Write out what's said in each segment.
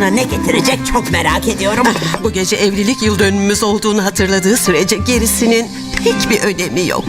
Sana ne getirecek çok merak ediyorum. Bu gece evlilik yıl dönümümüz olduğunu hatırladığı sürece gerisinin hiçbir önemi yok.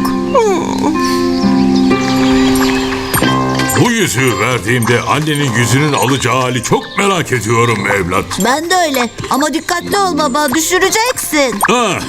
Bu yüzüğü verdiğimde annenin yüzünün alacağı hali çok merak ediyorum evlat. Ben de öyle. Ama dikkatli ol baba. Düşüreceksin. Ah,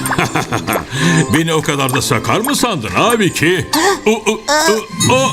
Beni o kadar da sakar mı sandın abi ki? U, u, u, u.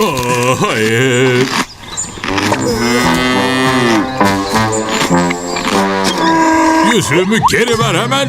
Ah, hayır. Yüzüğümü geri ver hemen.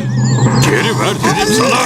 Geri ver dedim sana.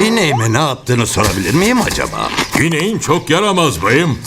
İneğime ne yaptığını sorabilir miyim acaba? İneğin çok yaramaz bayım.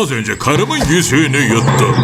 Az önce karımın yüzüğünü yuttu.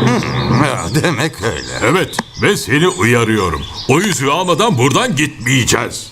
Ha, demek öyle. Evet ve seni uyarıyorum. O yüzüğü almadan buradan gitmeyeceğiz.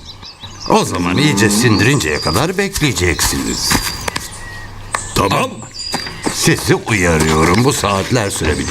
O zaman iyice sindirinceye kadar bekleyeceksiniz. Tamam. Sizi uyarıyorum bu saatler sürebilir.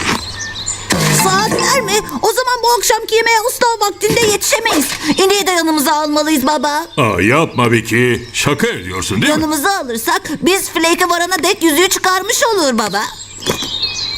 Saatler mi? O zaman bu akşamki yemeğe usta vaktinde yetişemeyiz. İneği de yanımıza almalıyız baba. Aa, yapma Vicky. Şaka ediyorsun değil mi? Yanımıza alırsak biz Flake'e varana dek yüzüğü çıkarmış olur baba.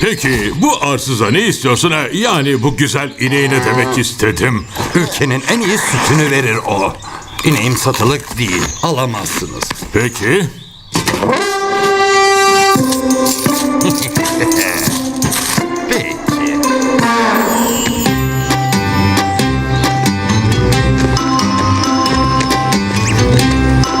Peki bu arsıza ne istiyorsun? ha? Yani bu güzel ineğine demek istedim. Ülkenin en iyi sütünü verir o. İneğim satılık değil, alamazsınız. Peki. Peki.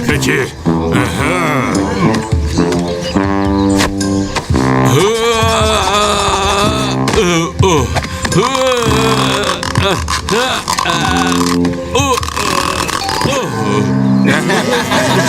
Peki.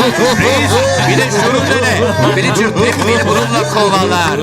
Reis bir de şunu dene. Beni çırpıp beni bununla kovalar.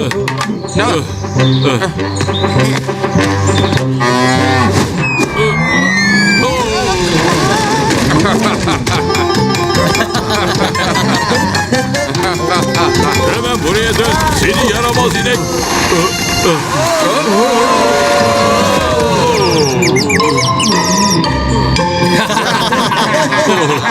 Hemen buraya dön. Seni yaramaz inek.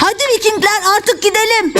Hadi Vikingler artık gidelim.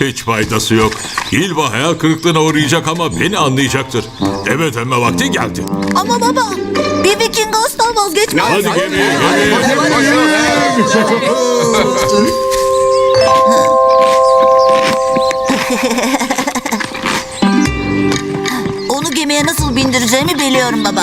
Hiç faydası yok. İlva hayal kırıklığına uğrayacak ama beni anlayacaktır. Eve dönme vakti geldi. Ama baba bir Viking asla vazgeçmez. Hadi gemiye gemiye. Onu gemiye nasıl bindireceğimi biliyorum baba.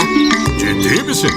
Ciddi misin?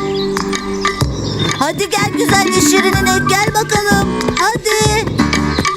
Hadi gel güzel yeşilinin et gel bakalım. Hadi.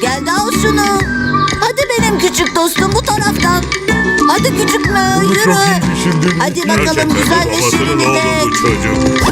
Gel de al şunu. Hadi benim küçük dostum bu taraftan. Hadi küçük mü yürü. Hadi bakalım güzel babasının yeşilinin oğlu et. bu çocuk.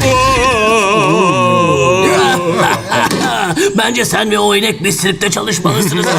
Bence sen ve o inek bir sirkte çalışmalısınız.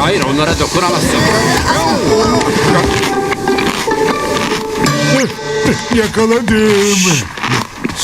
Hayır onlara dokunamazsın.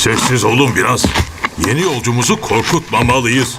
Sessiz olun biraz. Yeni yolcumuzu korkutmamalıyız.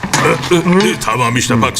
tamam işte bak.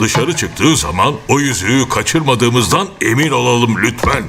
dışarı çıktığı zaman o yüzüğü kaçırmadığımızdan emin olalım lütfen.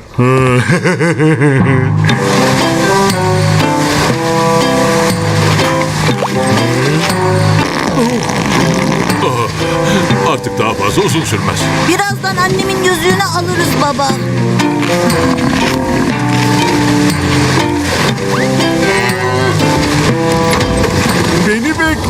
Artık daha fazla uzun sürmez. Birazdan annemin yüzüğünü alırız baba.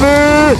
Bekle.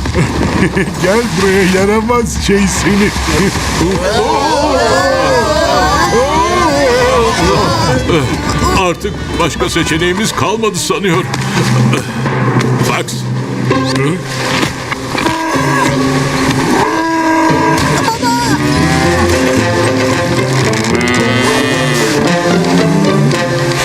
Gel buraya yaramaz şey seni. Artık başka seçeneğimiz kalmadı sanıyor. Fax.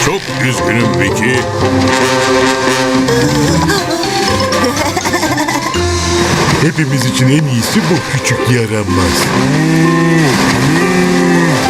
Çok üzgünüm Vicky. Hepimiz için en iyisi bu küçük yaramaz.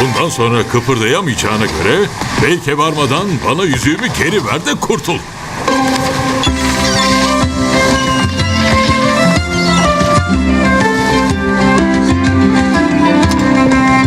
Bundan sonra kıpırdayamayacağına göre belki varmadan bana yüzüğümü geri ver de kurtul.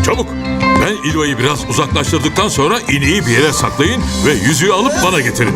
Çabuk. Ben İlva'yı biraz uzaklaştırdıktan sonra ineği bir yere saklayın ve yüzüğü alıp bana getirin.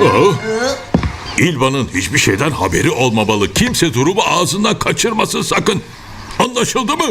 Oh. İlva'nın hiçbir şeyden haberi olmamalı. Kimse durumu ağzından kaçırmasın sakın. Anlaşıldı mı?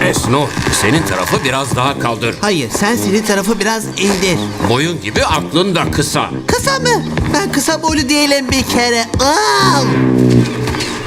Esnur senin tarafı biraz daha kaldır. Hayır sen senin tarafı biraz indir. Boyun gibi aklın da kısa. Kısa mı? Ben kısa boylu değilim bir kere. Al.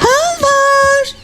Hal var.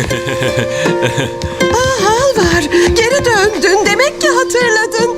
ah, hal var. Geri döndün. Ki hatırladın.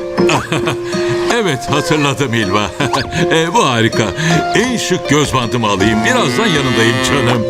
Evet hatırladım İlva. e, bu harika. En şık göz bandımı alayım. Birazdan yanındayım canım.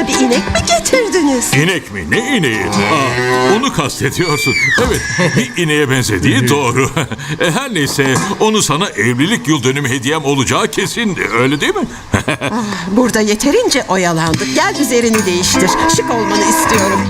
Yanınızda bir inek mi getirdiniz? İnek mi? Ne ineği? Aa, onu kastediyorsun. Evet, bir ineğe benzediği doğru. E, Her neyse, onu sana evlilik yıl dönümü hediyem olacağı kesindi. Öyle değil mi? Burada yeterince oyalandık. Gel üzerini değiştir. Şık olmanı istiyorum.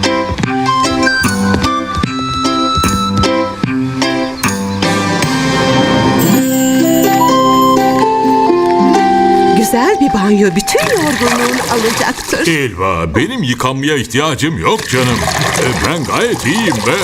Güzel bir banyo bütün yorgunluğunu alacaktır. İlva, benim yıkanmaya ihtiyacım yok canım. E, Ben gayet iyiyim ve...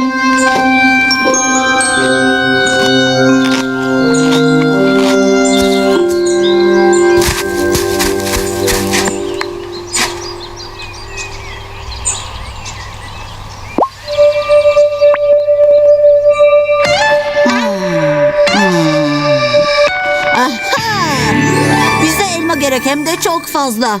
hem de çok fazla.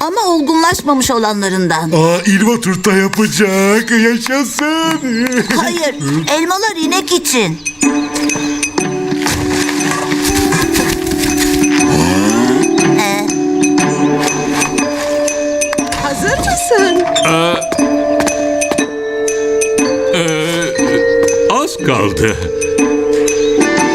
Ama olgunlaşmamış olanlarından. Aa İlva turta yapacak. Yaşasın. Hayır, elmalar inek için.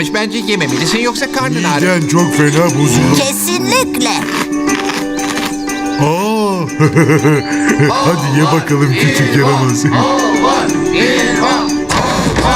Daha olmamış. Bence yememelisin yoksa karnın ağrır. Miden çok fena bozuldu. kesinlikle. Aa. Hadi ye bakalım küçük yaramaz.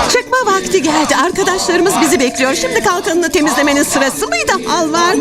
Çıkma vakti geldi. Arkadaşlarımız bizi bekliyor. Şimdi kalkanını temizlemenin sırası mıydı? Al var.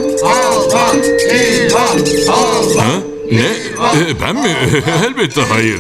Ha? Ne? E, ben mi? Elbette hayır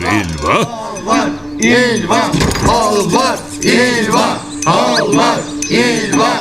İlva.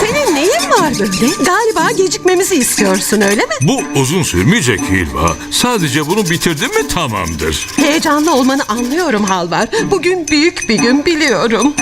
Senin neyin var böyle? Galiba gecikmemizi istiyorsun öyle mi? Bu uzun sürmeyecek İlva. Sadece bunu bitirdin mi tamamdır. Heyecanlı olmanı anlıyorum Halvar. Bugün büyük bir gün biliyorum.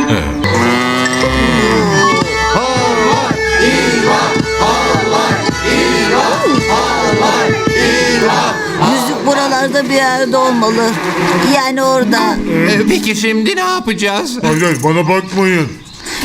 Bir yerde olmalı. Yani orada. Ee, Peki şimdi ne yapacağız? Hayır hayır bana bakmayın.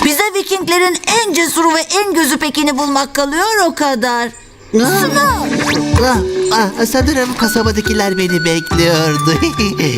Bize Vikinglerin en cesuru ve en gözü pekini bulmak kalıyor o kadar. Snow. Ah, ah, sanırım kasabadakiler beni bekliyordu.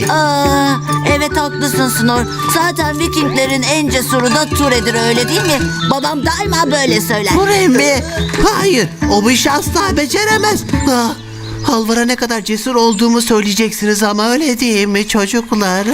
Aa, evet haklısın Snor. Zaten Vikinglerin en cesuru da Ture'dir öyle değil mi? Babam daima böyle söyler. Buraya mi? Hayır, o bu işi asla beceremez. Ah, Halvara ne kadar cesur olduğumu söyleyeceksiniz ama öyle değil mi çocuklar?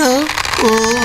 Ah,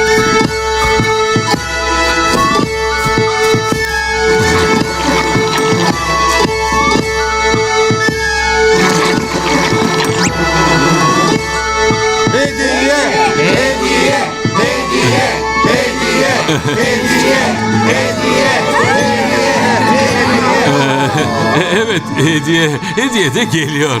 hediye, hediye de geliyor.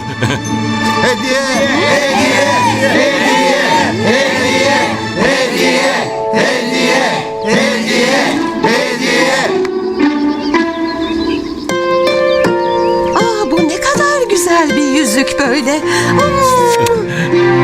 Ah bu ne kadar güzel bir yüzük böyle.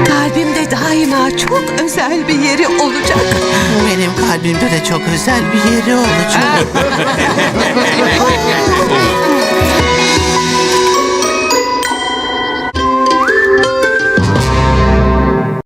Kalbimde daima çok özel bir yeri olacak. Benim kalbimde de çok özel bir yeri olacak.